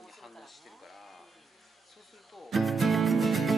に反応してるからそうすると。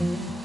Mm-hmm.